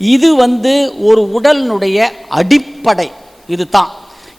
இது. வந்து ஒரு உடலினுடைய அடிப்படை. இதுதான்.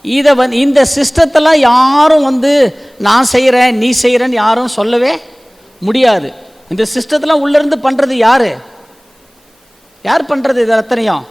இதை வந்து இந்த சிஸ்டத்தெல்லாம் யாரும் வந்து நான் செய்கிறேன் நீ செய்கிறேன்னு யாரும் சொல்லவே முடியாது. இந்த சிஸ்டத்தெல்லாம் உள்ளேருந்து பண்ணுறது யார்? யார் பண்ணுறது இது அத்தனையும்?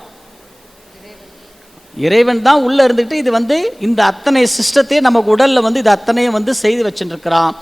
இறைவன் தான் உள்ளே இருந்துக்கிட்டு இது வந்து இந்த அத்தனை சிஸ்டத்தையும் நமக்கு உடலில் வந்து இது அத்தனையும் வந்து செய்து வச்சுட்டுருக்கிறான்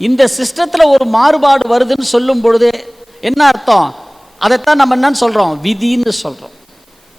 இந்த சிஸ்டத்தில் ஒரு மாறுபாடு வருதுன்னு சொல்லும் பொழுது என்ன அர்த்தம்? அதைத்தான் நம்ம என்னன்னு சொல்கிறோம் விதின்னு சொல்கிறோம்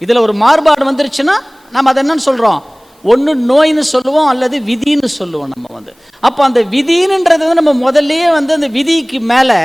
இதில் ஒரு மாறுபாடு வந்துருச்சுன்னா நம்ம அதை என்னன்னு சொல்கிறோம் ஒன்று நோயின்னு சொல்லுவோம் அல்லது விதின்னு சொல்லுவோம் நம்ம வந்து. அப்போ அந்த விதின்றது வந்து நம்ம முதல்லயே வந்து அந்த விதிக்கு மேலே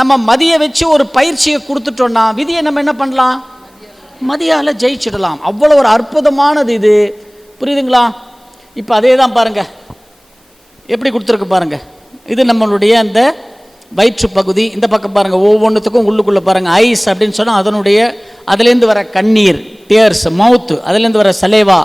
நம்ம மதியை வச்சு ஒரு பயிற்சியை கொடுத்துட்டோம்னா விதியை நம்ம என்ன பண்ணலாம்? மதியால் ஜெயிச்சிடலாம். அவ்வளோ ஒரு அற்புதமானது இது. புரியுதுங்களா? இப்போ அதே தான் பாருங்கள் எப்படி கொடுத்துருக்கு பாருங்கள் இது நம்மளுடைய அந்த வயிற்று பகுதி இந்த பக்கம் பாருங்க ஒவ்வொன்றுத்துக்கும் உள்ளுக்குள்ளே பாருங்க ஐஸ் அப்படின்னு சொன்னால் அதனுடைய அதுலேருந்து வர கண்ணீர் டியர்ஸ் மவுத்து அதுலேருந்து வர சலேவா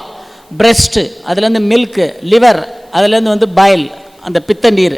பிரெஸ்ட்டு அதுலேருந்து மில்க்கு லிவர் அதுலேருந்து வந்து பைல் அந்த பித்த நீர்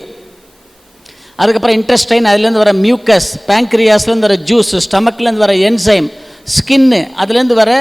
அதுக்கப்புறம் இன்ட்ரெஸ்டைன் அதுலேருந்து வர மியூக்கஸ் பேங்க்ரியாஸ்லேருந்து வர ஜூஸ் ஸ்டமக்லேருந்து வர என்சைம் ஸ்கின்னு அதுலேருந்து வர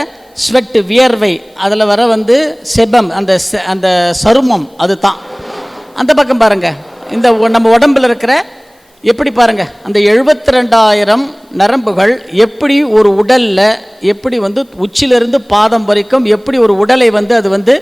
ஸ்வெட்டு வியர்வை அதில் வர வந்து செபம் அந்த அந்த சருமம் அது தான் அந்த பக்கம் பாருங்கள் இந்த நம்ம உடம்புல இருக்கிற எப்படி பாருங்க அந்த எழுபத்தி ரெண்டாயிரம் நரம்புகள் எப்படி ஒரு உடலில் எப்படி வந்து உச்சிலிருந்து பாதம் வரைக்கும் எப்படி ஒரு உடலை வந்து அது வந்து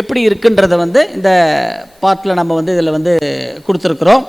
எப்படி இருக்குன்றத வந்து இந்த பாட்டில் நம்ம வந்து இதில் வந்து கொடுத்துருக்குறோம்.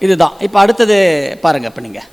இதுதான். இப்போ அடுத்தது பாருங்க இப்போ நீங்கள்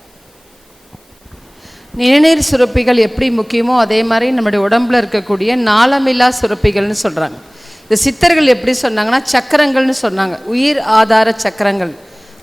நிணநீர் சுரப்பிகள் எப்படி முக்கியமோ அதே மாதிரி நம்முடைய உடம்புல இருக்கக்கூடிய நாளமில்லா சுரப்பிகள்னு சொல்கிறாங்க இந்த சித்தர்கள் எப்படி சொன்னாங்கன்னா சக்கரங்கள்னு சொன்னாங்க. உயிர் ஆதார சக்கரங்கள்.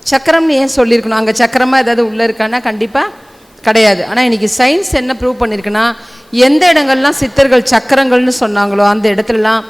சக்கரம்னு ஏன் சொல்லியிருக்கணும்? அங்கே சக்கரமாக ஏதாவது உள்ளே இருக்கான்னா கண்டிப்பாக கிடையாது. ஆனால் இன்றைக்கி சயின்ஸ் என்ன ப்ரூவ் பண்ணியிருக்குன்னா எந்த இடங்கள்லாம் சித்தர்கள் சக்கரங்கள்னு சொன்னாங்களோ அந்த இடத்துலலாம்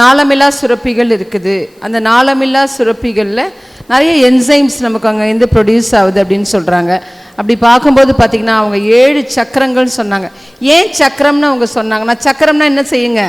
நாளமில்லா சுரப்பிகள் இருக்குது. அந்த நாளமில்லா சுரப்பிகளில் நிறைய என்சைம்ஸ் நமக்கு அங்கே இருந்து ப்ரொடியூஸ் ஆகுது அப்படின்னு சொல்கிறாங்க அப்படி பார்க்கும்போது பார்த்திங்கன்னா அவங்க ஏழு சக்கரங்கள்னு சொன்னாங்க. ஏன் சக்கரம்னு அவங்க சொன்னாங்கன்னா சக்கரம்னா என்ன செய்யுங்க?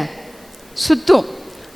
சுத்தும்.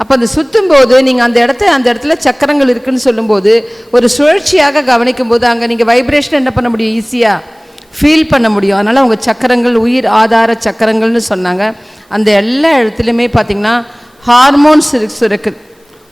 அப்போ அந்த சுற்றும் போது நீங்கள் அந்த இடத்த அந்த இடத்துல சக்கரங்கள் இருக்குதுன்னு சொல்லும்போது ஒரு சுழற்சியாக கவனிக்கும் போது அங்கே நீங்கள் வைப்ரேஷன் என்ன பண்ண முடியும்? ஈஸியாக ஃபீல் பண்ண முடியும். அதனால் அவங்க சக்கரங்கள் உயிர் ஆதார சக்கரங்கள்னு சொன்னாங்க. அந்த எல்லா இடத்துலையுமே பார்த்திங்கன்னா ஹார்மோன்ஸ் இருக்கு சுரக்குது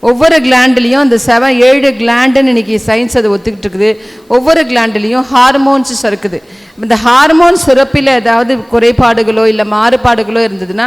ஒவ்வொரு கிளாண்டுலேயும் அந்த செவன் ஏழு கிளாண்டுன்னு இன்னைக்கு சயின்ஸ் அதை ஒத்துக்கிட்டு இருக்குது. ஒவ்வொரு கிளாண்டுலேயும் ஹார்மோன்ஸ் சுரக்குது. இந்த ஹார்மோன் சுரப்பில் ஏதாவது குறைபாடுகளோ இல்லை மாறுபாடுகளோ இருந்ததுன்னா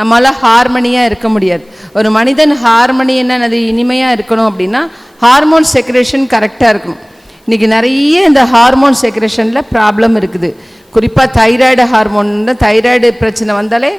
நம்மளால் ஹார்மனியாக இருக்க முடியாது. ஒரு மனிதன் ஹார்மனி என்னது இனிமையாக இருக்கணும் அப்படின்னா ஹார்மோன் செக்ரேஷன் கரெக்டாக இருக்கணும். இன்றைக்கி நிறைய இந்த ஹார்மோன் செக்ரேஷனில் ப்ராப்ளம் இருக்குது. குறிப்பாக தைராய்டு ஹார்மோன் தைராய்டு பிரச்சனை வந்தாலே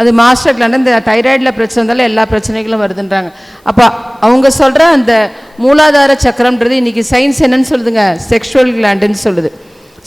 அது மாஸ்டர் கிளாண்ட் இந்த தைராய்டில் பிரச்சனை இருந்தாலும் எல்லா பிரச்சனைகளும் வருதுன்றாங்க. அப்போ அவங்க சொல்கிற அந்த மூலாதார சக்கரம்ன்றது இன்றைக்கி சயின்ஸ் என்னன்னு சொல்லுதுங்க? செக்ஷுவல் கிளாண்டுன்னு சொல்லுது.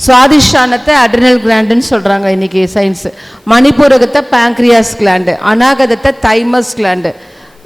சுவாதிஷானத்தை அட்ரினல் கிளாண்டுன்னு சொல்கிறாங்க இன்றைக்கி சயின்ஸ் மணிப்பூரகத்தை பேங்க்ரியாஸ் கிளாண்டு அநாகதத்தை தைமஸ் கிளாண்டு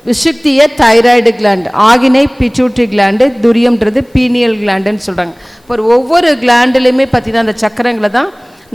விசுக்திய தைராய்டு கிளாண்ட் ஆகினை பிச்சூட்ரி கிளாண்டு துரியம்ன்றது பீனியல் கிளாண்டுன்னு சொல்கிறாங்க இப்போ ஒவ்வொரு கிளாண்டுலையுமே பார்த்திங்கன்னா அந்த சக்கரங்களை தான்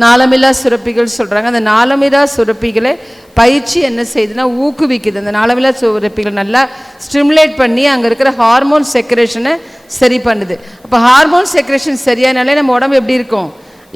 நாளமில்லா சுரப்பிகள் சொல்கிறாங்க அந்த நாளமில்லா சுரப்பிகளை பயிற்சி என்ன செய்யுதுன்னா ஊக்குவிக்குது. அந்த நாளமில்லா சுரப்பிகள் நல்லா ஸ்டிமுலேட் பண்ணி அங்கே இருக்கிற ஹார்மோன் செக்ரேஷனை சரி பண்ணுது. அப்போ ஹார்மோன் செக்ரேஷன் சரியானாலே நம்ம உடம்பு எப்படி இருக்கும்?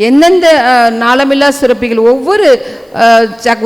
எந்தெந்த நாளமில்லா சுரப்பிகள் ஒவ்வொரு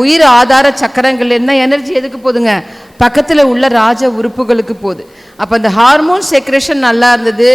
உயிர் ஆதார சக்கரங்கள் என்ன எனர்ஜி எதுக்கு போதுங்க? பக்கத்தில் உள்ள ராஜ உறுப்புகளுக்கு போகுது. அப்போ அந்த ஹார்மோன் செக்ரேஷன் நல்லா இருந்தது.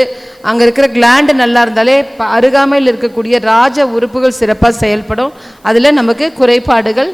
அங்கே இருக்கிற கிளாண்டு நல்லா இருந்தாலே அருகாமையில் இருக்கக்கூடிய ராஜ உறுப்புகள் சிறப்பாக செயல்படும். அதில் நமக்கு குறைபாடுகள்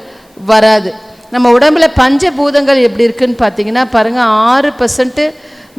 வராது. நம்ம உடம்புல பஞ்சபூதங்கள் எப்படி இருக்குன்னு பார்த்தீங்கன்னா பாருங்கள் ஆறு பர்சன்ட்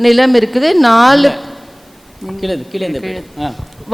நிலம் இருக்குது நாலு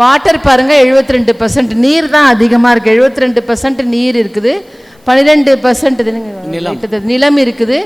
வாட்டர் பாருங்க 72% ரெண்டு பர்சன்ட் நீர் தான் அதிகமாக இருக்குது 72% ரெண்டு பர்சன்ட் நீர் இருக்குது. பன்னிரெண்டு பர்சன்ட். நிலம் இருக்குது.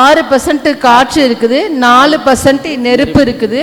ஆறு பர்சன்ட் காற்று இருக்குது நாலு பர்சன்ட் நெருப்பு இருக்குது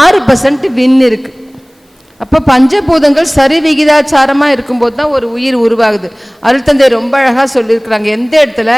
ஆறு பர்சன்ட் விண் இருக்கு. அப்போ பஞ்சபூதங்கள் சரி விகிதாச்சாரமாக இருக்கும்போது தான் ஒரு உயிர் உருவாகுது. அருள்தந்தை ரொம்ப அழகாக சொல்லியிருக்கிறாங்க. எந்த இடத்துல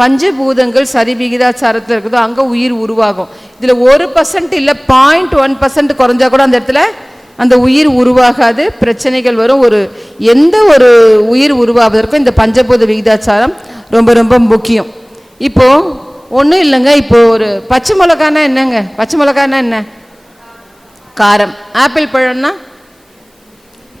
பஞ்சபூதங்கள் சரி விகிதாச்சாரத்தில் இருக்குதோ அங்கே உயிர் உருவாகும். இதில் ஒரு பர்சன்ட் இல்லை பாயிண்ட் ஒன் பர்சன்ட் குறைஞ்சா கூட அந்த இடத்துல அந்த உயிர் உருவாகாது. பிரச்சனைகள் வரும். ஒரு எந்த ஒரு உயிர் உருவாவதற்கும் இந்த பஞ்சபூத விகிதாச்சாரம் ரொம்ப ரொம்ப முக்கியம். இப்போ ஒன்றும் இல்லைங்க இப்போ ஒரு பச்சை மிளகானா என்னங்க? பச்சை மிளகானா என்ன? காரம். ஆப்பிள் பழம்னா?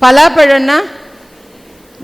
பலாப்பழம்னா?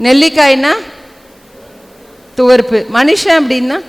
நெல்லிக்காய்னா? துவர்ப்பு. மனுஷன் அப்படின்னா?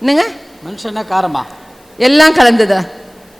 என்னங்க? மனுஷன்னா காரமா? எல்லாம் கலந்ததா?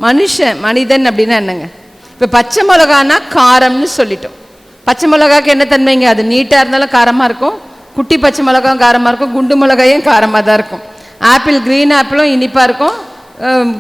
மனுஷன் மனிதன் அப்படின்னா என்னங்க? இப்போ பச்சை மிளகானா காரம்னு சொல்லிட்டோம். பச்சை மிளகாக்கு என்ன தன்மைங்க? அது நீட்டாக இருந்தாலும் காரமாக இருக்கும். குட்டி பச்சை மிளகாயும் காரமாக இருக்கும் குண்டு மிளகாயும் காரமாக தான் இருக்கும். ஆப்பிள் க்ரீன் ஆப்பிளும் இனிப்பாக இருக்கும்.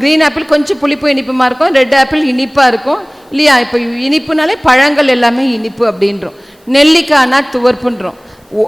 க்ரீன் ஆப்பிள் கொஞ்சம் புளிப்பு இனிப்புமா இருக்கும் ரெட் ஆப்பிள் இனிப்பாக இருக்கும். இல்லையா? இப்போ இனிப்புனாலே பழங்கள் எல்லாமே இனிப்பு அப்படின்றோம். நெல்லிக்காய்னா துவர்ப்புன்றோம்.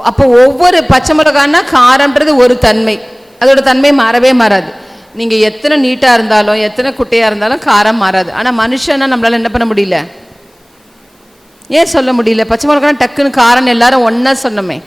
அப்போ ஒவ்வொரு பச்சை மிளகானா காரம்ன்றது ஒரு தன்மை. அதோட தன்மை மாறவே மாறாது. நீங்கள் எத்தனை நீட்டாக இருந்தாலும் எத்தனை குட்டையாக இருந்தாலும் காரம் மாறாது. ஆனால் மனுஷனா நம்மளால் என்ன பண்ண முடியல? ஏன் சொல்ல முடியல? பச்சை மிளகானா டக்குன்னு காரம் எல்லாரும் ஒன்றா சொன்னோமே.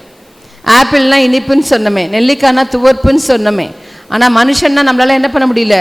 ஆப்பிள்னா இனிப்புன்னு சொன்னோமே நெல்லிக்காய்னா துவர்ப்புன்னு சொன்னோமே. ஆனால் மனுஷன்னா நம்மளால் என்ன பண்ண முடியல?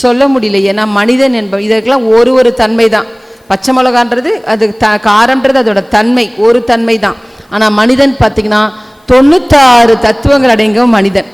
சொல்ல முடியல. ஏன்னா மனிதன் என்ப இதற்கெல்லாம் ஒரு ஒரு தன்மை தான் பச்சை மிளகான்றது அது த காரன்றது அதோட தன்மை ஒரு தன்மை தான் ஆனால் மனிதன் பார்த்தீங்கன்னா தொண்ணூத்தாறு தத்துவங்கள் அடங்கிய மனிதன்.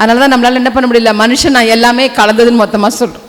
அதனால தான் நம்மளால் என்ன பண்ண முடியல? மனுஷன் நான் எல்லாமே கலந்ததுன்னு மொத்தமாக சொல்கிறோம்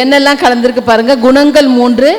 என்னெல்லாம் கலந்துருக்கு பாருங்கள் குணங்கள் மூன்று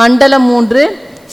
மண்டலம் மூன்று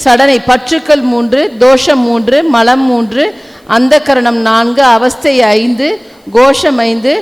சடனை பற்றுக்கள் மூன்று தோஷம் மூன்று மலம் மூன்று அந்த கரணம் நான்கு அவஸ்தை ஐந்து கோஷம் ஐந்து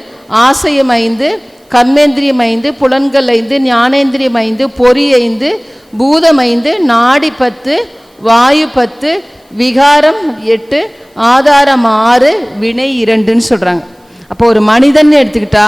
ஆசையம் ஐந்து கர்மேந்திரியம் ஐந்து புலன்கள் ஐந்து ஞானேந்திரியம் ஐந்து பொறி ஐந்து பூதம் ஐந்து நாடி பத்து வாயு பத்து விகாரம் எட்டு ஆதாரம் ஆறு வினை இரண்டுன்னு சொல்கிறாங்க அப்போ ஒரு மனிதன் எடுத்துக்கிட்டா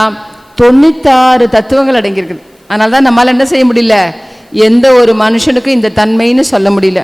தொண்ணூத்தாறு தத்துவங்கள் அடங்கியிருக்குது அதனால தான் நம்மளால் என்ன செய்ய முடியல? எந்த ஒரு மனுஷனுக்கும் இந்த தன்மைன்னு சொல்ல முடியல.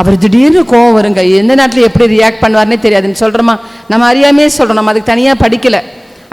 அவர் திடீர்னு கோவம் வருங்க. எந்த நேரத்தில் எப்படி ரியாக்ட் பண்ணுவார்னே தெரியாதுன்னு சொல்கிறோமா நம்ம அறியாமே சொல்கிறோம் நம்ம அதுக்கு தனியாக படிக்கலை.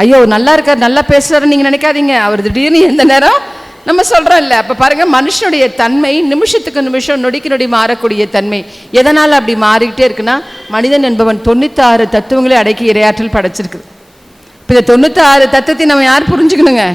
ஐயோ நல்லா இருக்கார் நல்லா பேசுகிறாரு நீங்கள் நினைக்காதீங்க. அவர் திடீர்னு எந்த நேரம் நம்ம சொல்கிறோம் இல்லை. அப்போ பாருங்கள் மனுஷனுடைய தன்மை நிமிஷத்துக்கு நிமிஷம் நொடிக்கு நொடி மாறக்கூடிய தன்மை. எதனால் அப்படி மாறிக்கிட்டே இருக்குன்னா மனிதன் என்பவன் தொண்ணூத்தாறு தத்துவங்களை அடக்கி இரையாற்றல் படைச்சிருக்குது. இப்போ இந்த தொண்ணூத்தாறு தத்துவத்தை நம்ம யார் புரிஞ்சுக்கணுங்க?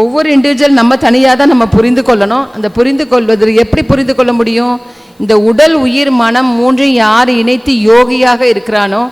ஒவ்வொரு இண்டிவிஜுவல் நம்ம தனியாக தான் நம்ம புரிந்து கொள்ளணும். அந்த புரிந்து கொள்வது எப்படி புரிந்து கொள்ள முடியும்? இந்த உடல் உயிர் மனம் மூன்றையும் யார் இணைத்து யோகியாக இருக்கிறானோ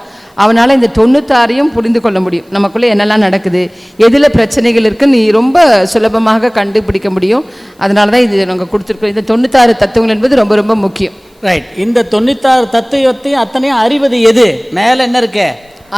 அவனால் இந்த தொண்ணூத்தாறையும் புரிந்து கொள்ள முடியும். நமக்குள்ளே என்னெல்லாம் நடக்குது எதில் பிரச்சனைகள் இருக்குன்னு நீ ரொம்ப சுலபமாக கண்டுபிடிக்க முடியும். அதனால தான் இது நாங்கள் கொடுத்துருக்கோம் இந்த தொண்ணூத்தாறு தத்துவங்கள் என்பது ரொம்ப ரொம்ப முக்கியம். ரைட் இந்த தொண்ணூத்தாறு தத்துவத்தையும் அத்தனையும் அறிவது எது? மேல என்ன இருக்கு?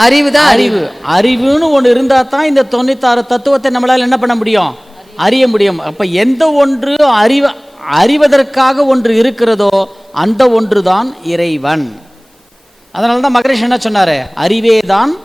அறிவு தான் அறிவு. அறிவுன்னு ஒன்று இருந்தால் தான் இந்த தொண்ணூத்தாறு தத்துவத்தை நம்மளால் என்ன பண்ண முடியும்? அறிய முடியும். அப்போ எந்த ஒன்று அறிவ அறிவதற்காக ஒன்று இருக்கிறதோ அந்த ஒன்று தான் இறைவன். அதனால தான் மகரிஷ் என்ன சொன்னார்? அறிவே தான்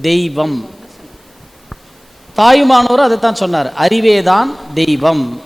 தெய்வம். தாயுமானவர் அதைத்தான் சொன்னார். அறிவே தான் தெய்வம்.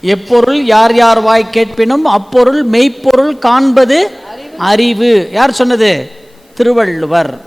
எப்பொருள் யார் யார் வாய் கேட்பினும் அப்பொருள் மெய்ப்பொருள் காண்பது அறிவு. யார் சொன்னது? திருவள்ளுவர்.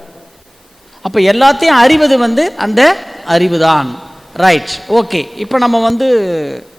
அப்போ எல்லாத்தையும் அறிவது வந்து அந்த அறிவுதான். ரைட் ஓகே இப்போ நம்ம வந்து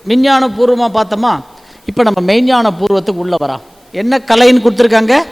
விஞ்ஞான பூர்வமாக பார்த்தோமா? இப்போ நம்ம மெய்ஞான பூர்வத்துக்கு உள்ளே வரா. என்ன கலைன்னு கொடுத்துருக்காங்க?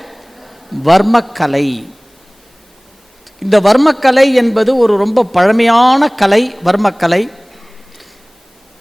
வர்மக்கலை. இந்த வர்மக்கலை என்பது ஒரு ரொம்ப பழமையான கலை வர்மக்கலை.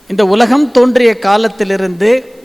இந்த உலகம் தோன்றிய காலத்திலிருந்து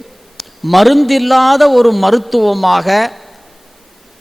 மருந்தில்லாத ஒரு மருத்துவமாக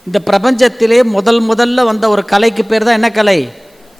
இந்த பிரபஞ்சத்திலே முதல் முதல்ல வந்த ஒரு கலைக்கு பேர் தான் என்ன கலை?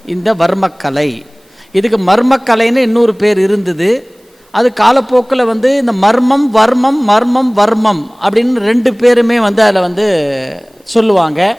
இந்த வர்மக்கலை. இதுக்கு மர்மக்கலைன்னு இன்னொரு பேர் இருந்தது. அது காலப்போக்கில் வந்து இந்த மர்மம் வர்மம் மர்மம் வர்மம் அப்படின்னு ரெண்டு பேருமே வந்து அதில் வந்து சொல்லுவாங்க.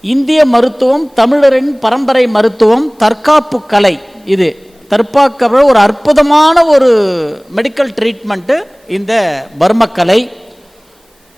இந்திய மருத்துவம் தமிழரின் பரம்பரை மருத்துவம் தற்காப்பு கலை இது. தற்காக்க ஒரு அற்புதமான ஒரு மெடிக்கல் ட்ரீட்மெண்ட்டு இந்த பர்மக்கலை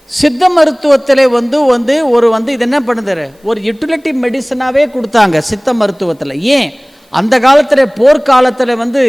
சித்த மருத்துவத்தில் வந்து வந்து ஒரு வந்து இது என்ன பண்ணுது ஒரு யூட்டிலிட்டி மெடிசனாகவே கொடுத்தாங்க சித்த மருத்துவத்தில். ஏன்? அந்த காலத்தில் போர்க்காலத்தில் வந்து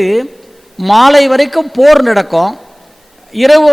மாலை வரைக்கும் போர் நடக்கும். இரவு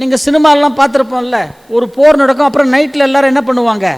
நீங்கள் சினிமாலாம் பார்த்துருப்போம்ல ஒரு போர் நடக்கும் அப்புறம் நைட்டில் எல்லாரும் என்ன பண்ணுவாங்க?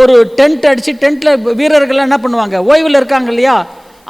ஒரு டென்ட் அடித்து டென்ட்டில் வீரர்கள்லாம் என்ன பண்ணுவாங்க? ஓய்வில் இருக்காங்க இல்லையா?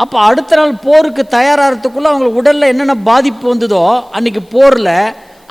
அப்போ அடுத்த நாள் போருக்கு தயாராகிறதுக்குள்ளே அவங்களுக்கு உடலில் என்னென்ன பாதிப்பு வந்ததோ அன்றைக்கி போரில்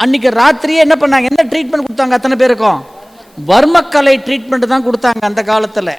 அன்னைக்கு ராத்திரியே என்ன பண்ணாங்க? என்ன ட்ரீட்மெண்ட் கொடுத்தாங்க அத்தனை பேருக்கும்? வர்மக்கலை ட்ரீட்மெண்ட் தான் கொடுத்தாங்க அந்த காலத்தில்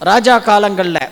ராஜா காலங்களில்.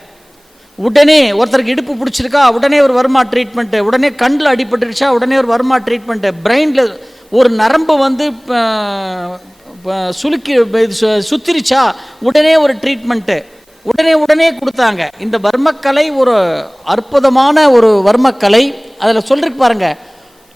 உடனே ஒருத்தருக்கு இடுப்பு பிடிச்சிருக்கா உடனே ஒரு வர்மா ட்ரீட்மெண்ட்டு உடனே கண்ணில் அடிபட்டுருச்சா உடனே ஒரு வருமா ட்ரீட்மெண்ட்டு பிரெயினில் ஒரு நரம்பு வந்து ப- ப- சு- சுத்திருச்சா உடனே ஒரு ட்ரீட்மெண்ட்டு உடனே உடனே கொடுத்தாங்க. இந்த வர்மக்கலை ஒரு அற்புதமான ஒரு வர்மக்கலை. அதில் சொல்லிருக்கு பாருங்க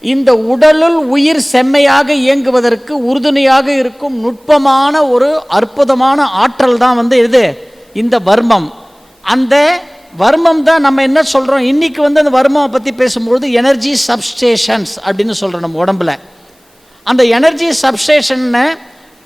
இந்த உடலுள் உயிர் செம்மையாக இயங்குவதற்கு உறுதுணையாக இருக்கும் நுட்பமான ஒரு அற்புதமான ஆற்றல் தான் வந்து இது இந்த வர்மம். அந்த வர்மம் தான் நம்ம என்ன சொல்கிறோம் இன்னைக்கு வந்து அந்த வர்மம் பற்றி பேசும்பொழுது எனர்ஜி சப்ஸ்டேஷன்ஸ் அப்படின்னு சொல்கிறோம் நம்ம உடம்புல. அந்த எனர்ஜி சப்ஸ்டேஷனை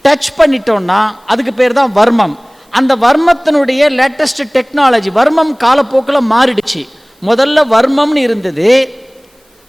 டச் பண்ணிட்டோம்னா அதுக்கு பேர் தான் வர்மம். அந்த வர்மத்தினுடைய லேட்டஸ்ட் டெக்னாலஜி வர்மம் காலப்போக்கில் மாறிடுச்சு. முதல்ல வர்மம்னு இருந்தது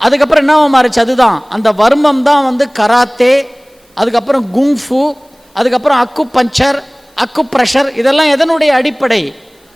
அதுக்கப்புறம் என்ன மாறிச்சு? அதுதான். அந்த வர்மம் தான் வந்து கராத்தே அதுக்கப்புறம் குங்ஃபு அதுக்கப்புறம் அக்கு பஞ்சர் அக்கு ப்ரெஷர் இதெல்லாம் எதனுடைய அடிப்படை?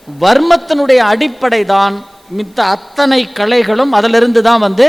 வர்மத்தினுடைய அடிப்படை தான் மித்த அத்தனை கலைகளும் அதிலிருந்து தான் வந்து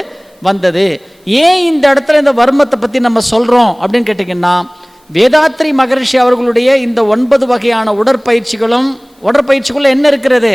வந்தது. ஏன் இந்த இடத்துல இந்த வர்மத்தை பற்றி நம்ம சொல்கிறோம் அப்படின்னு கேட்டிங்கன்னா வேதாத்ரி மகரிஷி அவர்களுடைய இந்த ஒன்பது வகையான உடற்பயிற்சிகளும் உடற்பயிற்சிக்குள்ள என்ன இருக்கிறது?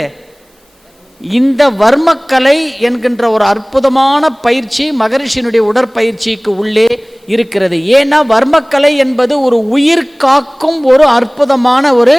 இந்த வர்மக்கலை என்கின்ற ஒரு அற்புதமான பயிற்சி மகரிஷியினுடைய உடற்பயிற்சிக்கு உள்ளே இருக்கிறது. ஏன்னா வர்மக்கலை என்பது ஒரு உயிர் காக்கும் ஒரு அற்புதமான ஒரு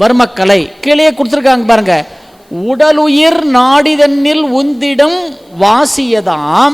வர்மக்கலை. கீழே கொடுத்துருக்காங்க பாருங்க. உடலுயிர் நாடிதன்னில் உந்திடம் வாசியதாம்.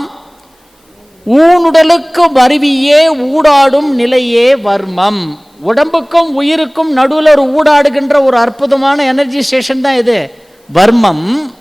ஊனுடலுக்கு வருவியே ஊடாடும் நிலையே வர்மம். உடம்புக்கும் உயிருக்கும் நடுவில் ஒரு ஊடாடுகின்ற ஒரு அற்புதமான எனர்ஜி ஸ்டேஷன் தான் இது. வர்மம்.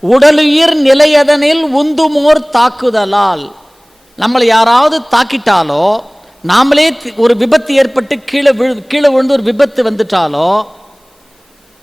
உடலுயிர் நிலையதனில் உந்துமோர் தாக்குதலால். நம்மளை யாராவது தாக்கிட்டாலோ நாமளே ஒரு விபத்து ஏற்பட்டு கீழே விழு கீழே விழுந்து ஒரு விபத்து வந்துட்டாலோ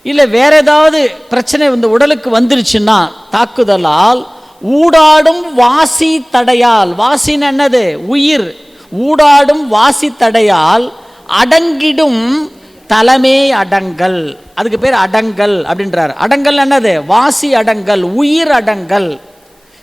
இல்லை வேற ஏதாவது பிரச்சனை வந்து உடலுக்கு வந்துருச்சுன்னா தாக்குதலால் ஊடாடும் வாசி தடையால் வாசின்னு என்னது? உயிர். ஊடாடும் வாசி தடையால் அடங்கிடும் தலைமே அடங்கல். அதுக்கு பேர் அடங்கல் அப்படின்றார். அடங்கல் என்னது? வாசி அடங்கல் உயிர் அடங்கல்.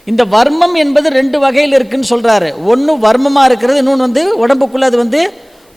இந்த வர்மம் என்பது ரெண்டு வகையில் இருக்குன்னு சொல்கிறாரு ஒன்று வர்மமாக இருக்கிறது இன்னொன்று வந்து உடம்புக்குள்ள அது வந்து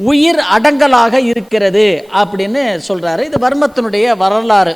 உயிர் அடங்கலாக இருக்கிறது அப்படின்னு சொல்கிறாரு இது வர்மத்தினுடைய வரலாறு.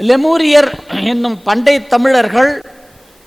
லெமூரியர் என்னும் பண்டை தமிழர்கள்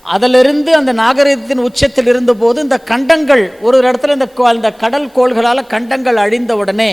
அதிலிருந்து அந்த நாகரிகத்தின் உச்சத்தில் இருந்தபோது இந்த கண்டங்கள் ஒரு ஒரு இடத்துல இந்த கோ- இந்த கடல் கோள்களால் கண்டங்கள் அழிந்த உடனே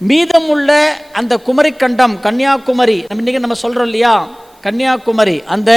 மீதமுள்ள அந்த குமரிக்கண்டம் கன்னியாகுமரி நம்ம இன்னைக்கு நம்ம சொல்கிறோம் இல்லையா? கன்னியாகுமரி அந்த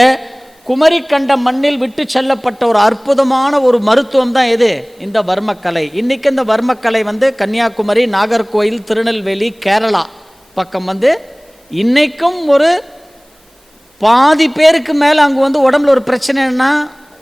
குமரி கண்ட மண்ணில் விட்டு செல்லப்பட்ட ஒரு அற்புதமான ஒரு மருத்துவம் தான் எது? இந்த வர்மக்கலை. இன்னைக்கு இந்த வர்மக்கலை வந்து கன்னியாகுமரி நாகர்கோயில் திருநெல்வேலி கேரளா பக்கம் வந்து இன்னைக்கும் ஒரு பாதி பேருக்கு மேலே அங்கே வந்து உடம்புல ஒரு பிரச்சனைன்னா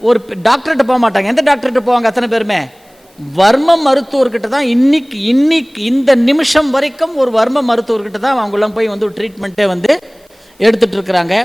ஒரு டாக்டர்கிட்ட போக மாட்டாங்க. எந்த டாக்டர்கிட்ட போவாங்க அத்தனை பேருமே? வர்ம மருத்துவர்கிட்ட தான் இன்னைக்கு இன்னைக்கு இந்த நிமிஷம் வரைக்கும் ஒரு வர்ம மருத்துவர்கிட்ட தான் அவங்களாம் போய் வந்து ட்ரீட்மெண்ட்டே வந்து எடுத்துட்டு இருக்கிறாங்க.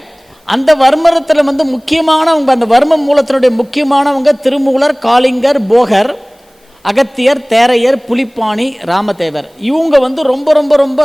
அந்த வர்மரத்தில் வந்து முக்கியமானவங்க அந்த வர்ம மூலத்தினுடைய முக்கியமானவங்க திருமூலர் காளிங்கர் போகர் அகத்தியர் தேரையர் புலிப்பாணி ராமதேவர். இவங்க வந்து ரொம்ப ரொம்ப ரொம்ப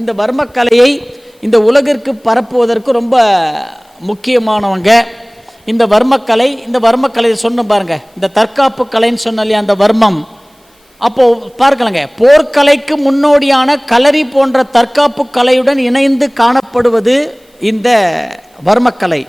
இந்த வர்மக்கலையை இந்த உலகிற்கு பரப்புவதற்கு ரொம்ப முக்கியமானவங்க. இந்த வர்மக்கலை இந்த வர்மக்கலையை சொன்ன பாருங்க. இந்த தற்காப்பு கலைன்னு சொன்ன இல்லையா அந்த வர்மம். அப்போ பார்க்கலங்க. போர்க்கலைக்கு முன்னோடியான களரி போன்ற தற்காப்பு கலையுடன் இணைந்து காணப்படுவது இந்த வர்மக்கலை.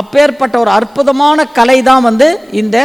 அப்பேற்பட்ட ஒரு அற்புதமான கலை தான் வந்து இந்த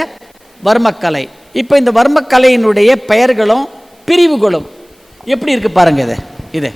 வர்மக்கலை. இப்போ இந்த வர்மக்கலையினுடைய பெயர்களும் பிரிவுகளும் எப்படி இருக்கு பாருங்க இது இது.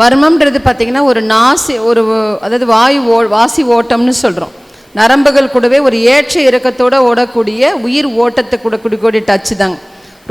வர்மம்ன்றது பார்த்தீங்கன்னா ஒரு நாசி ஒரு அதாவது வாயு ஓ வாசி ஓட்டம்னு சொல்கிறோம் நரம்புகள் கூடவே ஒரு ஏற்ற இறக்கத்தோடு ஓடக்கூடிய உயிர் ஓட்டத்தை கூட கூடிய டச்சு தாங்க.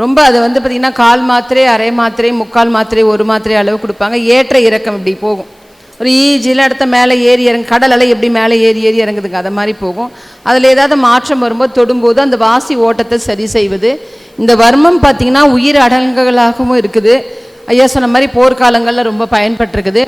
ரொம்ப அது வந்து பார்த்திங்கன்னா கால் மாத்திரை அரை மாத்திரை முக்கால் மாத்திரை ஒரு மாத்திரை அளவு கொடுப்பாங்க. ஏற்ற இறக்கம் இப்படி போகும். ஒரு ஈஜியில் அடுத்த மேலே ஏறி இறங்கு கடல் அலை எப்படி மேலே ஏறி ஏறி இறங்குதுங்க அது மாதிரி போகும். அதில் ஏதாவது மாற்றம் வரும்போது தொடும்போது அந்த வாசி ஓட்டத்தை சரி செய்வது. இந்த வர்மம் பார்த்திங்கன்னா உயிர் அடங்குகளாகவும் இருக்குது. ஐயா சொன்ன மாதிரி போர்க்காலங்களில் ரொம்ப பயன்பட்டிருக்குது.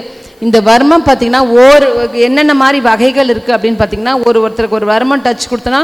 இந்த வர்மம் பார்த்திங்கன்னா ஓர் என்னென்ன மாதிரி வகைகள் இருக்குது அப்படின்னு பார்த்தீங்கன்னா ஒரு ஒருத்தருக்கு ஒரு வர்மம் டச் கொடுத்தனா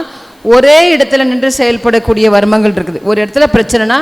ஒரே இடத்துல நின்று செயல்படக்கூடிய வர்மங்கள் இருக்குது. ஒரு இடத்துல பிரச்சனைனா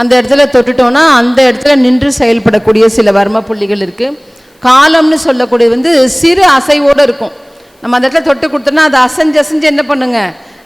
அந்த இடத்துல தொட்டுட்டோன்னா அந்த இடத்துல நின்று செயல்படக்கூடிய சில வர்ம புள்ளிகள் இருக்குது காலம்னு சொல்லக்கூடியது வந்து சிறு அசைவோடு இருக்கும். நம்ம அந்த இடத்துல தொட்டு கொடுத்தோன்னா அது அசைஞ்சு அசைஞ்சு என்ன பண்ணுங்க?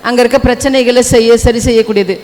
அங்கே இருக்க பிரச்சனைகளை செய்ய சரி செய்யக்கூடியது.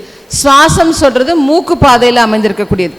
சுவாசம் சொல்கிறது மூக்கு பாதையில் அமைந்திருக்கக்கூடியது.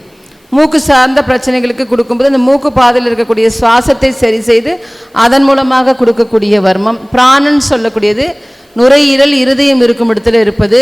மூக்கு சார்ந்த பிரச்சனைகளுக்கு கொடுக்கும்போது அந்த மூக்கு பாதையில் இருக்கக்கூடிய சுவாசத்தை சரி செய்து அதன் மூலமாக கொடுக்கக்கூடிய வர்மம். பிராணன் சொல்லக்கூடியது நுரையீரல் இருதயம் இருக்கும் இடத்துல இருப்பது.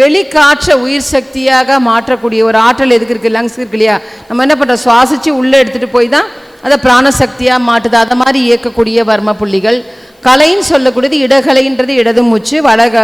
வெளிக்காற்றை உயிர் சக்தியாக மாற்றக்கூடிய ஒரு ஆற்றல் எதுக்கு இருக்குது லங்ஸ் இருக்கு இல்லையா? நம்ம என்ன பண்ணுறோம் சுவாசித்து உள்ளே எடுத்துகிட்டு போய் தான் அதை பிராணசக்தியாக மாட்டுது. அதை மாதிரி இயக்கக்கூடிய வர்ம புள்ளிகள். கலைன்னு சொல்லக்கூடியது இடகலைன்றது இடது மூச்சு வலக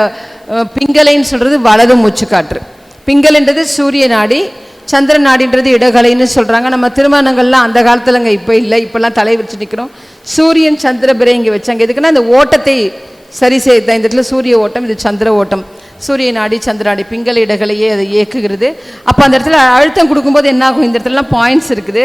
பிங்கலைன்னு சொல்கிறது வலது மூச்சு காற்று. பிங்கலைன்றது சூரிய நாடி சந்திர நாடின்றது இடகலைன்னு சொல்கிறாங்க நம்ம திருமணங்கள்லாம் அந்த காலத்துலங்க இப்போ இல்லை. இப்போல்லாம் தலை வச்சு நிற்கிறோம் சூரியன் சந்திர பிறை இங்கே வச்சாங்க. எதுக்குன்னா அந்த ஓட்டத்தை சரி செய்த இந்த இடத்துல சூரிய ஓட்டம் இது சந்திர ஓட்டம். சூரிய நாடி சந்திராடி நாடி பிங்கள அதை இயக்குகிறது. அப்போ அந்த இடத்துல அழுத்தம் கொடுக்கும்போது என்ன ஆகும் இந்த இடத்துலலாம் பாயிண்ட்ஸ் இருக்குது.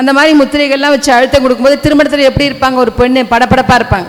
அந்த மாதிரி முத்திரைகள்லாம் வச்சு அழுத்தம் கொடுக்கும்போது திருமணத்தில் எப்படி இருப்பாங்க? ஒரு பெண்ணு படபடப்பாக இருப்பாங்க.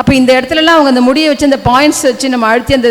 அப்போ இந்த இடத்துலலாம் அவங்க அந்த முடியை வச்சு அந்த பாயிண்ட்ஸ் வச்சு நம்ம அழுத்தி அந்த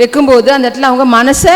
வைக்கும்போது அந்த இடத்துல அவங்க மனசை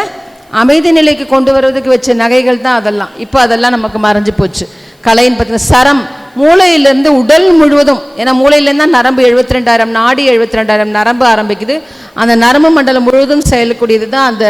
அமைதி நிலைக்கு கொண்டு வர்றதுக்கு வச்ச நகைகள் தான் அதெல்லாம். இப்போ அதெல்லாம் நமக்கு மறைஞ்சு போச்சு. கலைன்னு பார்த்தீங்கன்னா சரம் மூளையிலேருந்து உடல் முழுவதும் ஏன்னா மூளையிலேருந்து தான் நரம்பு எழுபத்தி ரெண்டாயிரம் நாடி எழுபத்தி ரெண்டாயிரம் நரம்பு ஆரம்பிக்குது. அந்த நரம்பு மண்டலம் முழுவதும் செயலக்கூடியது தான் அந்த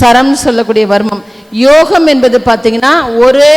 சரம்னு சொல்லக்கூடிய வர்மம். யோகம் என்பது பார்த்தீங்கன்னா ஒரே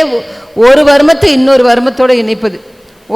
ஒரு வர்மத்தை இன்னொரு வர்மத்தோடு இணைப்பது.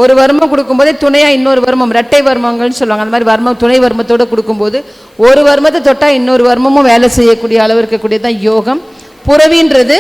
ஒரு வர்மம் கொடுக்கும்போதே துணையாக இன்னொரு வர்மம் ரெட்டை வர்மங்கள்னு சொல்லுவாங்க. அந்த மாதிரி வர்மம் துணை வர்மத்தோடு கொடுக்கும்போது ஒரு வர்மத்தை தொட்டால் இன்னொரு வர்மமும் வேலை செய்யக்கூடிய அளவு இருக்கக்கூடியது தான் யோகம். புறவின்றது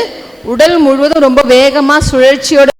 உடல் முழுவதும் ரொம்ப வேகமாக சுழற்சியோட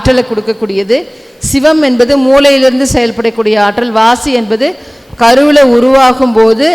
ஆற்றலை கொடுக்கக்கூடியது. சிவம் என்பது மூளையிலிருந்து செயல்படக்கூடிய ஆற்றல் வாசி என்பது கருவில் உருவாகும் போது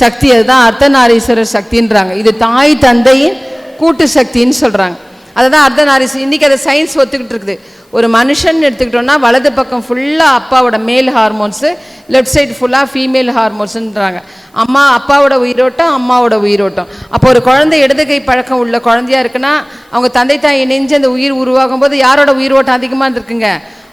சக்தி அதுதான் அர்த்தநாரீஸ்வரர் சக்தின்றாங்க. இது தாய் தந்தையின் கூட்டு சக்தின்னு சொல்கிறாங்க அதுதான் அர்த்தநாரீஸ்வரர். இன்றைக்கி அதை சயின்ஸ் ஒத்துக்கிட்டு இருக்குது. ஒரு மனுஷன் எடுத்துக்கிட்டோம்னா வலது பக்கம் ஃபுல்லாக அப்பாவோட மேல் ஹார்மோன்ஸு லெஃப்ட் சைடு ஃபுல்லாக ஃபீமேல் ஹார்மோன்ஸுன்றாங்க அம்மா அப்பாவோட உயிரோட்டம் அம்மாவோட உயிரோட்டம். அப்போ ஒரு குழந்தை இடது கை பழக்கம் உள்ள குழந்தையா இருக்குன்னா அவங்க தந்தை தாய் இணைஞ்சு அந்த உயிர் உருவாகும் போது யாரோட உயிரோட்டம் அதிகமாக இருந்திருக்குங்க?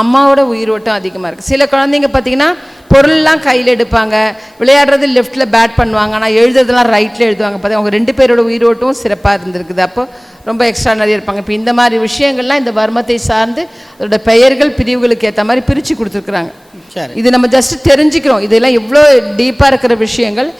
அம்மாவோட உயிரோட்டம் அதிகமாக இருக்குது சில குழந்தைங்க பார்த்தீங்கன்னா பொருள்லாம் கையில் எடுப்பாங்க. விளையாடுறது லெஃப்ட்டில் பேட் பண்ணுவாங்க. ஆனால் எழுதுறதுலாம் ரைட்டில் எழுதுவாங்க. பார்த்தா அவங்க ரெண்டு பேரோட உயிரோட்டமும் சிறப்பாக இருந்திருக்குது. அப்போ ரொம்ப எக்ஸ்ட்ரா நிறைய இருப்பாங்க. இப்போ இந்த மாதிரி விஷயங்கள்லாம் இந்த வர்மத்தை சார்ந்து அதோட பெயர்கள் பிரிவுகளுக்கு ஏற்ற மாதிரி பிரித்து கொடுத்துருக்குறாங்க. சரி. இது நம்ம ஜஸ்ட் தெரிஞ்சுக்கிறோம். இதெல்லாம் எவ்வளோ டீப்பாக இருக்கிற விஷயங்கள்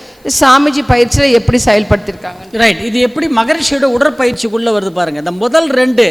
சாமிஜி பயிற்சியில் எப்படி செயல்படுத்தியிருக்காங்க ரைட் இது எப்படி மகரிஷியோட உடற்பயிற்சிக்குள்ளே வருது பாருங்க. இந்த முதல் ரெண்டு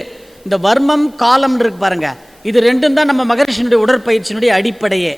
இந்த வர்மம் காலம் இருக்கு பாருங்க. இது ரெண்டும் தான் நம்ம மகரிஷினுடைய உடற்பயிற்சியினுடைய அடிப்படையே.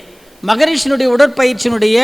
மகரிஷினுடைய உடற்பயிற்சியினுடைய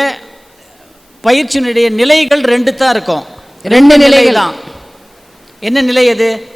பயிற்சியினுடைய நிலைகள் ரெண்டு தான் இருக்கும். ரெண்டு நிலைகள். என்ன நிலை அது?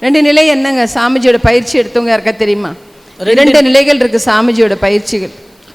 ரெண்டு நிலை என்னங்க? சாமிஜியோட பயிற்சி எடுத்தவங்க யாருக்கா தெரியுமா? ரெண்டு- நிலைகள் இருக்கு சாமிஜியோட பயிற்சிகள்.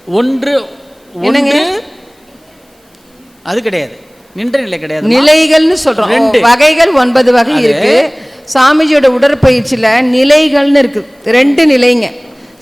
ஒன்று என்னங்க? அது கிடையாது. நின்ற நிலை கிடையாது. நிலைகள்னு சொல்றோம். ரெண்டு. வகைகள் ஒன்பது வகை இருக்கு. சாமிஜியோட உடற்பயிற்சியில நிலைகள்னு இருக்கு. ரெண்டு நிலைங்க.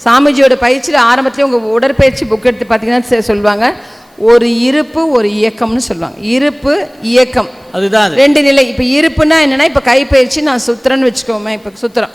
சாமிஜியோட பயிற்சியில ஆரம்பத்துல உங்க உடற்பயிற்சி புக் எடுத்து பார்த்தீங்கன்னா சொல்லுவாங்க. ஒரு இருப்பு ஒரு இயக்கம்னு சொல்லுவாங்க. இருப்பு இயக்கம். அதுதான் அது. ரெண்டு நிலை. இப்போ இருப்புன்னா என்னன்னா இப்போ கைப்பயிற்சி நான் சுத்துறேன்னு வச்சுக்கோமே இப்போ சுத்துறோம்.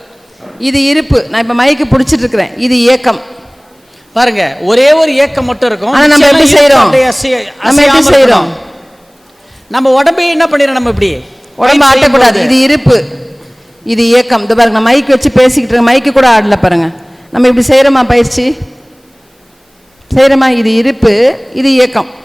இது இருப்பு. நான் இப்போ மைக்கு பிடிச்சிட்டு இருக்கிறேன் இது இயக்கம். பாருங்க ஒரே ஒரு ஏக்கம் மட்டும் இருக்கும். ஆனா நம்ம எப்படி செய்றோம்? அசைய- நம்ம எப்படி செய்றோம்? நம்ம உடம்பையே என்ன பண்ணிடுறோம் நம்ம இப்படி? உடம்பு ஆட்டக்கூடாது. இது இருப்பு. இது இயக்கம். இந்த பாருங்க நான் மைக் வச்சு பேசிக்கிட்டு இருக்கேன் மைக்கு கூட ஆடல பாருங்க. நம்ம இப்படி செய்கிறோமா பயிற்சி? செய்கிறோமா இது இருப்பு. இது இயக்கம்.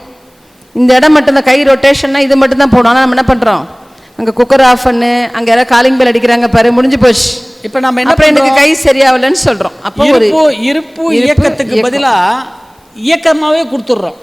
இந்த இடம் மட்டும்தான் கை ரொட்டேஷன்னா இது மட்டும்தான் போடும். ஆனால் நம்ம என்ன பண்ணுறோம் அங்கே குக்கர் ஆஃப் பண்ணு அங்கே யாராவது காலிங் பெல் அடிக்கிறாங்க பாரு முடிஞ்சு போச்சு. இப்ப நம்ம என்ன அப்புறம் எனக்கு கை சரியாகலன்னு சொல்கிறோம் அப்போ ஒரு இருப்பு இயக்கத்துக்கு இயக்கம். பதிலா இயக்கமாவே கொடுத்துடுறோம்.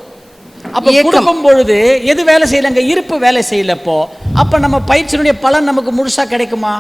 அப்ப. கொடுக்கும் பொழுது எது வேலை செய்யலங்க? இருப்பு வேலை செய்யல இப்போ அப்ப நம்ம பயிற்சியினுடைய பலன் நமக்கு முழுசா கிடைக்குமா?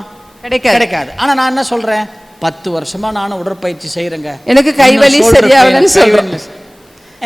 கிடைக்காது. கிடைக்காது. ஆனா நான் என்ன சொல்றேன்? பத்து வருஷமா நானும் உடற்பயிற்சி செய்யறேங்க எனக்கு கை வலி சரியாகலன்னு pain, கை சொல்கிறோம் வலி. எங்க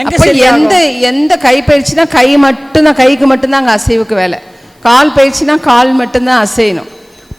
அப்போ? எந்த எந்த கை பயிற்சினா கை மட்டும்தான் கைக்கு மட்டும்தான் அங்கே அசைவுக்கு வேலை. கால் பயிற்சினா கால் மட்டும்தான் அசையணும்.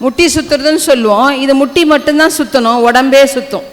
முட்டி சுத்துறதுன்னு சொல்லுவோம். இது முட்டி மட்டும்தான் சுத்தணும் உடம்பே சுத்தும்.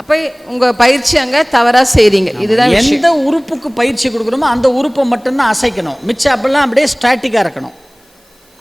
அப்போ உங்கள் பயிற்சி அங்கே தவறாக செய்கிறீங்க இதுதான் எந்த உறுப்புக்கு பயிற்சி கொடுக்குறோமோ அந்த உறுப்பை மட்டும்தான் அசைக்கணும். மிச்சம் அப்படிலாம் அப்படியே ஸ்டாட்டிக்காக இருக்கணும்.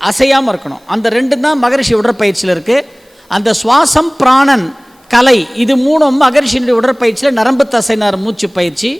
அசையாமல் இருக்கணும். அந்த ரெண்டு தான் மகரிஷி உடற்பயிற்சியில் இருக்குது அந்த சுவாசம் பிராணன் கலை இது மூணும் மகரிஷியினுடைய உடற்பயிற்சியில் நரம்பு தசைனார் மூச்சு பயிற்சி.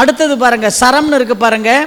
அடுத்தது பாருங்கள் சரம்னு இருக்குது பாருங்கள்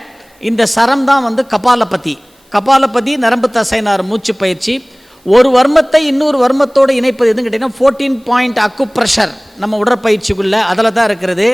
இந்த சரம் தான் வந்து கபாலபதி. கபாலபதி நரம்பு தசைனார் மூச்சு பயிற்சி. ஒரு வர்மத்தை இன்னொரு வர்மத்தோடு இணைப்பது எதுன்னு கேட்டிங்கன்னா ஃபோர்டீன் பாயிண்ட் அக்கு ப்ரெஷர் நம்ம உடற்பயிற்சிக்குள்ளே அதில் தான் இருக்கிறது.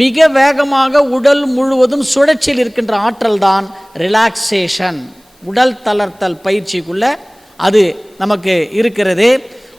மிக வேகமாக உடல் முழுவதும் சுழற்சியில் இருக்கின்ற ஆற்றல் தான் ரிலாக்ஸேஷன் உடல் தளர்த்தல் பயிற்சிக்குள்ள அது நமக்கு இருக்கிறது.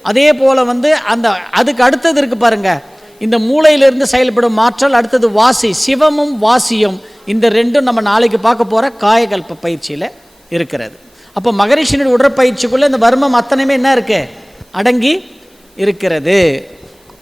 அதே போல் வந்து அந்த அதுக்கு அடுத்தது இருக்குது பாருங்கள் இந்த மூளையிலிருந்து செயல்படும் மாற்றல் அடுத்தது வாசி. சிவமும் வாசியும் இந்த ரெண்டும் நம்ம நாளைக்கு பார்க்க போகிற காயகல்ப பயிற்சியில் இருக்கிறது. அப்போ மகரிஷினுடைய உடற்பயிற்சிக்குள்ளே இந்த வர்மம் அத்தனையுமே என்ன இருக்கு? அடங்கி இருக்கிறது.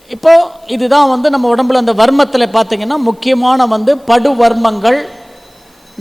இப்போ இதுதான் வந்து நம்ம உடம்புல அந்த வர்மத்தில் பார்த்தீங்கன்னா முக்கியமான வந்து படுவர்மங்கள்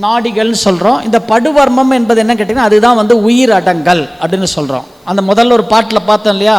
நாடிகள்னு சொல்கிறோம் இந்த படுவர்மம் என்பது என்ன கேட்டிங்கன்னா அதுதான் வந்து உயிர் அடங்கல் அப்படின்னு சொல்கிறோம் அந்த முதல்ல ஒரு பாட்டில் பார்த்தோம் இல்லையா?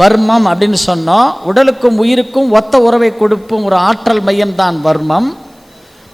வர்மம் அப்படின்னு சொன்னோம். உடலுக்கும் உயிருக்கும் ஒத்த உறவை கொடுக்கும் ஒரு ஆற்றல் மையம் தான் வர்மம்.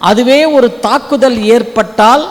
அதுவே ஒரு தாக்குதல் ஏற்பட்டால்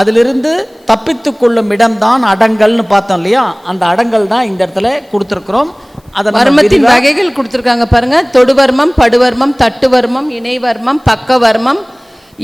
அதிலிருந்து தப்பித்து கொள்ளும் இடம்தான் அடங்கல்னு பார்த்தோம் இல்லையா? அந்த அடங்கல் தான் இந்த இடத்துல கொடுத்துருக்குறோம். வர்மத்தின் வகைகள் கொடுத்துருக்காங்க பாருங்க. தொடுவர்மம் படுவர்மம் தட்டுவர்மம் இணைவர்மம் பக்கவர்மம்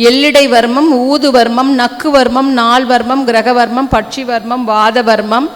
எல்லிடை வர்மம் ஊதுவர்மம் நக்குவர்மம் நால்வர்மம் கிரகவர்மம் பட்சிவர்மம் வாதவர்மம்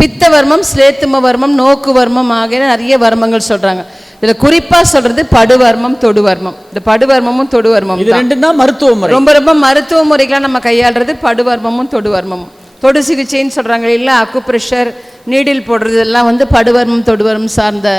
பித்தவர்மம் ஸ்லேத்துமவர்மம் நோக்குவர்மம் ஆகிய நிறைய வர்மங்கள் சொல்றாங்க. இதுல குறிப்பா சொல்றது படுவர்மம் தொடுவர்மம். இந்த படுவர்மமும் தொடுவர்மம் இது ரெண்டும் தான் மருத்துவ முறை. ரொம்ப ரொம்ப மருத்துவ முறைகளை நம்ம கையாளுறது படுவர்மமும் தொடுவர்மமும். தொடு சிகிச்சைன்னு சொல்றாங்க இல்லை அக்கு ப்ரெஷர் நீடில் போடுறது இதெல்லாம் வந்து படுவர்மம் தொடுவர்மம் சார்ந்த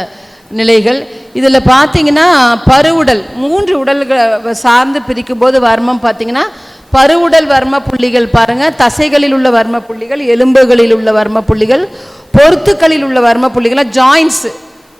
நிலைகள். இதில் பார்த்தீங்கன்னா பருவுடல் மூன்று உடல்களை சார்ந்து பிரிக்கும் போது வர்மம் பார்த்தீங்கன்னா பருவுடல் வர்ம புள்ளிகள் பாருங்க. தசைகளில் உள்ள வர்ம புள்ளிகள் எலும்புகளில் உள்ள வர்ம புள்ளிகள் பொருத்துக்களில் உள்ள வர்ம புள்ளிகள்லாம் ஜாயின்ஸ்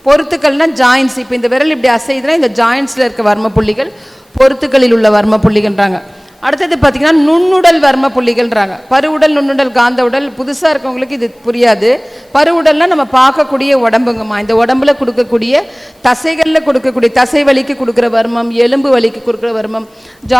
பொருத்துக்கள்னா ஜாயின்ஸ் இப்போ இந்த விரல் இப்படி அசைதுனா இந்த ஜாயின்ஸில் இருக்க வர்ம புள்ளிகள் பொருத்துக்களில் உள்ள வர்ம புள்ளிகள்ன்றாங்க. அடுத்தது பார்த்தீங்கன்னா நுண்ணுடல் வர்ம புள்ளிகள்ன்றாங்க. பருவுடல் நுண்ணுடல் காந்த உடல் புதுசாக இருக்கவங்களுக்கு இது புரியாது. பருவுடல்னால் நம்ம பார்க்கக்கூடிய உடம்புங்கம்மா. இந்த உடம்புல கொடுக்கக்கூடிய தசைகளில் கொடுக்கக்கூடிய தசை வலிக்கு கொடுக்குற வர்மம் எலும்பு வலிக்கு கொடுக்குற வர்மம் ஜா